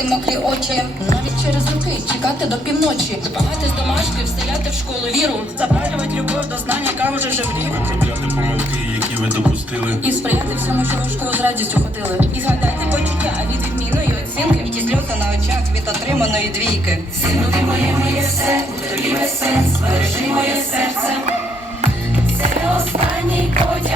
витирати мокрі очі, навіть через роки чекати до півночі, допомагати з домашки, вселяти в школу віру, запалювати любов до знань, яка вже жеврів, Виправляти помилки, які ви допустили. і сприяти всьому, що ви школу з радістю ходили. І згадайте почуття від відмінної оцінки, і ті сльози на очах від отриманої двійки. Сину, ти моє моє все, у тобі весь сенс, бережи моє серце.